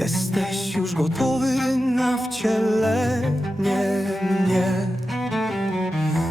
Jesteś już gotowy na wcielenie mnie.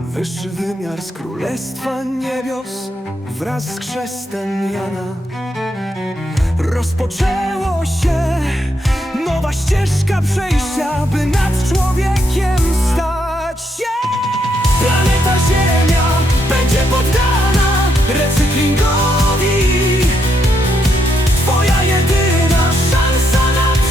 Wyższy wymiar z królestwa niebios Wraz z chrzestem Jana. Rozpoczęło się Nowa ścieżka przejścia By nad człowiekiem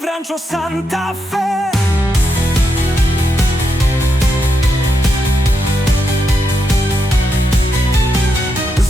w Rancho Santa Fe.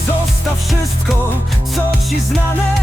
Zostaw wszystko, co ci znane.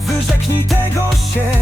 Wyrzeknij tego się.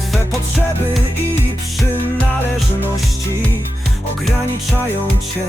Twe potrzeby i przynależności Ograniczają cię.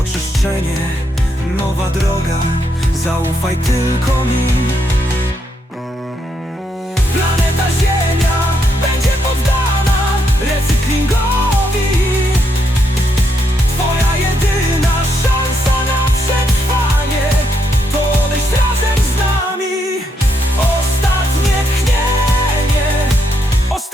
Oczyszczenie, nowa droga. Zaufaj tylko mi. Planeta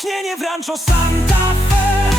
Ostatnie tchnienie w Rancho Santa Fe.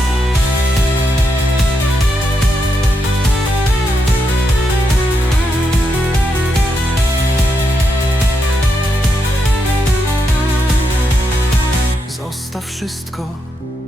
Zostaw wszystko,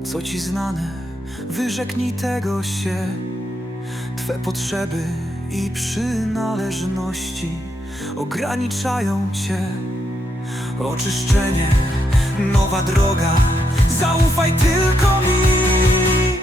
co ci znane. Wyrzeknij tego się. Twe potrzeby i przynależności Ograniczają cię. Oczyszczenie, nowa droga Zaufaj tylko mi.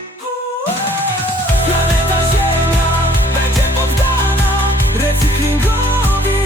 Planeta Ziemia będzie poddana recyklingowi.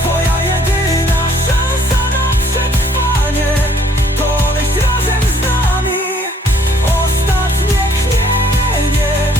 Twoja jedyna szansa na przetrwanie To odejść razem z nami. Ostatnie tchnienie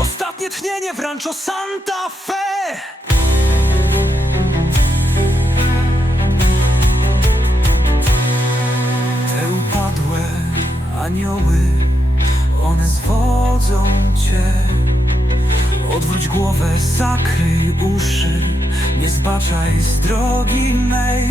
Ostatnie tchnienie w Rancho Santa Fe upadłe anioły One zwodzą cię. Odwróć głowę, zakryj uszy Nie zbaczaj z drogi mej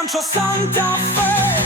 Rancho Santa Fe.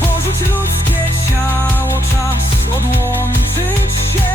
Porzuć ludzkie ciało, czas odłączyć się.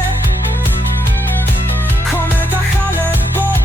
Kometa Hale-Bopp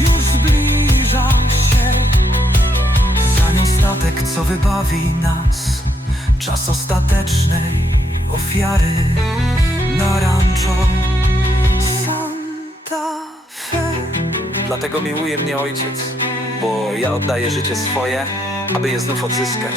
już zbliża się. Za nią statek, co wybawi nas. Czas ostatecznej ofiary Na rancho Santa Fe. Dlatego miłuje mnie ojciec, bo ja oddaję życie swoje, aby je znów odzyskać.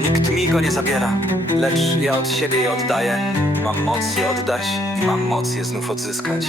Nikt mi go nie zabiera, lecz ja od siebie je oddaję. Mam moc je oddać i mam moc je znów odzyskać.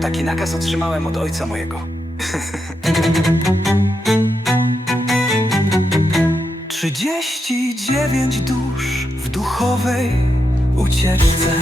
Taki nakaz otrzymałem od ojca mojego. Trzydzieści dziewięć dusz w duchowej ucieczce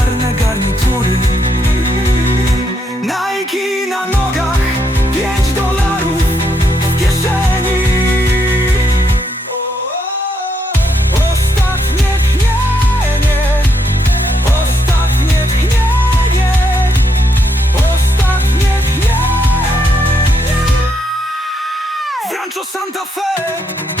chauffeur